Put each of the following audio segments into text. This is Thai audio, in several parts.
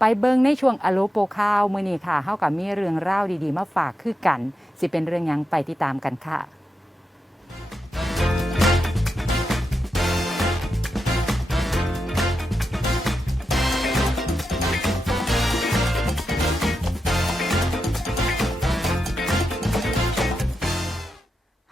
ไปเบิ่งในช่วงอโลโปข้าวมื้อนี้ค่ะเฮากับมีเรื่องเล่าวดีๆ มาฝากคือกัน สิเป็นเรื่องหยังไปติดตามกันค่ะ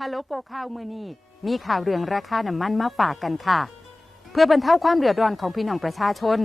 ฮัลโหลโปรข้าวมือนี้มีข่าวเรื่องราคาน้ำมันมาฝากกันค่ะ เพื่อบรรเทาความเดือดร้อนของพี่น้องประชาชน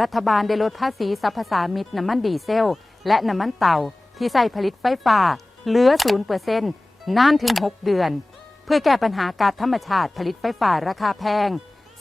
รัฐบาลได้ลดภาษีสรรพสามิตน้ำมันดีเซล และน้ำมันเต่าที่ใส่ผลิตไฟฟ้าเหลือ0%นานถึง 6 เดือน เพื่อแก้ปัญหาการธรรมชาติผลิตไฟฟ้าราคาแพง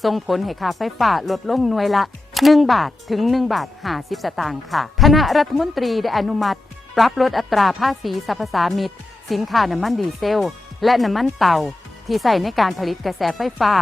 ส่งผลให้ค่าไฟฟ้าลดลงหน่วยละ 1 บาทถึง 1 บาท 50 สตางค์ค่ะ คณะรัฐมนตรีได้อนุมัติ ปรับลดอัตราภาษีสรรพสามิตสินค้าน้ำมันดีเซล และน้ำมันเต่าที่ใส่ในการผลิตกระแสไฟฟ้า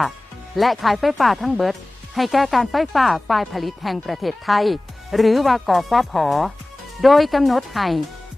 และขายไฟฟ้าทั้งเบิด ให้แก่การไฟฟ้าฝ่ายผลิตแห่งประเทศไทย หรือว่ากฟผ โดยกำหนดให้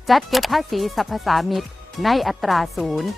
จัดเก็บภาษีสรรพสามิตในอัตราศูนย์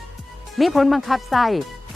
มีผลบังคับใช้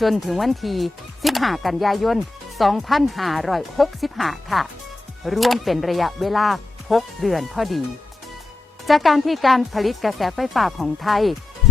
จนถึงวันที่15 กันยายน 2565 ค่ะ รวมเป็นระยะเวลา 6 เดือนพอดี จากการที่การผลิตกระแสไฟฟ้าของไทย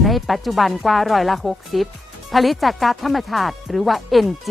ในปัจจุบันกว่าร้อยละ 60 ผลิตจากก๊าซธรรมชาติหรือว่า NG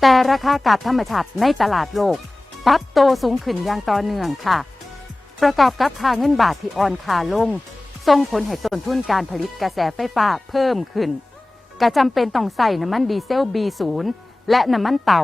แต่ราคาก๊าซธรรมชาติในตลาดโลกปรับโตสูงขึ้นอย่างต่อเนื่องค่ะ ประกอบกับค่าเงินบาทที่อ่อนค่าลงส่งผลให้ต้นทุนการผลิตกระแสไฟฟ้าเพิ่มขึ้นก็จำเป็นต้องใส่น้ำมันดีเซล B0 และน้ำมันเต่า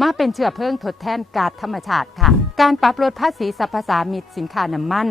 มาเป็นเชื้อเพลิงทดแทนก๊าซธรรมชาติค่ะ การปรับลดภาษีสรรพสามิตสินค้าน้ำมัน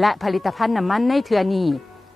และผลิตภัณฑ์น้ำมันในเทือนี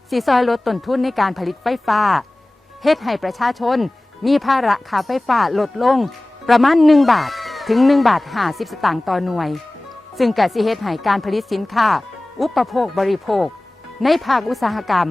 สีซอยลดต้นทุนในการผลิตไฟฟ้าเฮ็ดให้ประชาชนมีภาระค่าไฟฟ้าลดลง ประมาณ 1 บาทถึง 1 บาท50 สตางค์ต่อหน่วย ซึ่งกสิเฮ็ดให้การผลิตสินค้า อุปโภคบริโภค ในภาคอุตสาหกรรม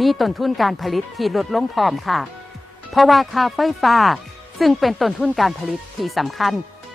มีต้นทุนการผลิตที่ลดลงพร้อมค่ะ เพราะว่าค่าไฟฟ้าซึ่งเป็นต้นทุนการผลิตที่สำคัญ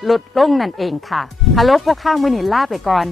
ลดลงนั่นเองค่ะฮัลโหลพวกข้างมือนิลลาไปก่อน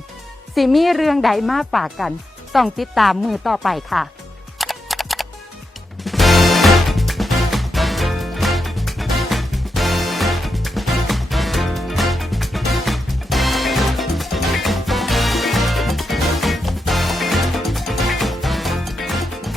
สิมีเรื่องใดมาฝากกัน ต้องติดตามมือต่อไปค่ะ